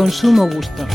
consumo gusto.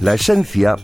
La esencia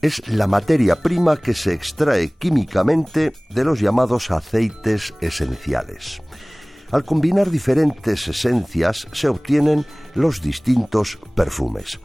es la materia prima que se extrae químicamente de los llamados aceites esenciales. Al combinar diferentes esencias se obtienen los distintos perfumes.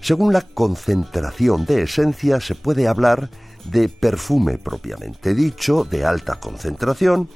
Según la concentración de esencia se puede hablar de perfume propiamente dicho, de alta concentración,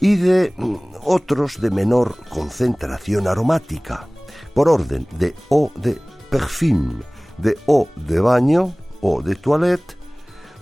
y de mm, otros de menor concentración aromática, por orden de eau de perfume, de eau de baño, o de toilette,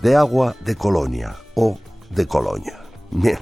de agua de colonia o de colonia.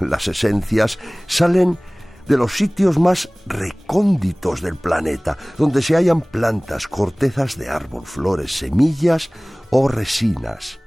Las esencias salen de los sitios más recónditos del planeta, donde se hallan plantas, cortezas de árbol, flores, semillas o resinas.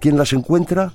¿Quién las encuentra?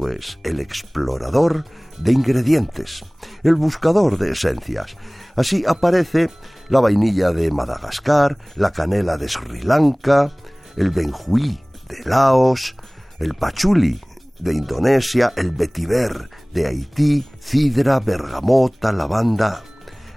Pues el explorador de ingredientes, el buscador de esencias. Así aparece la vainilla de Madagascar, la canela de Sri Lanka, el benjuí de Laos, el pachuli de Indonesia, el vetiver de Haití, cidra, bergamota, lavanda,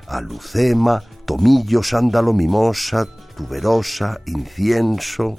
alucema, tomillo, sándalo, mimosa, tuberosa, incienso.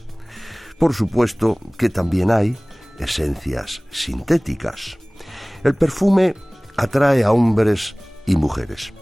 Por supuesto que también hay esencias sintéticas. El perfume atrae a hombres y mujeres.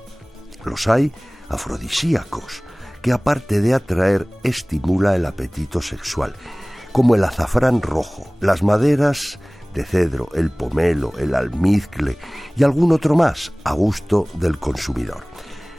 Los hay afrodisíacos, que aparte de atraer, estimula el apetito sexual como el azafrán rojo, las maderas de cedro, el pomelo, el almizcle y algún otro más a gusto del consumidor.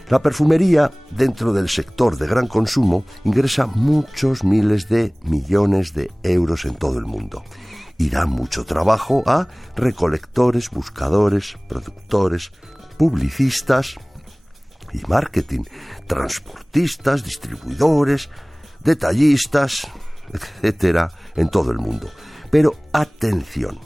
La perfumería, dentro del sector de gran consumo, ingresa muchos miles de millones de euros en todo el mundo y da mucho trabajo a recolectores, buscadores, productores, publicistas y marketing, transportistas, distribuidores, detallistas, etcétera, en todo el mundo. Pero atención,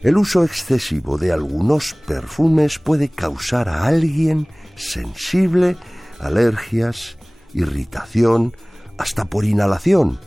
el uso excesivo de algunos perfumes puede causar a alguien sensible alergias, irritación, hasta por inhalación,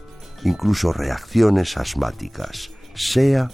incluso reacciones asmáticas. Sea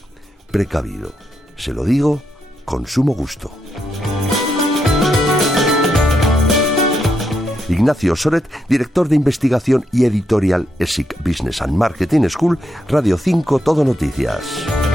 precavido. Se lo digo con sumo gusto. Ignacio Soret, director de investigación y editorial ESIC Business and Marketing School, Radio 5 Todo Noticias.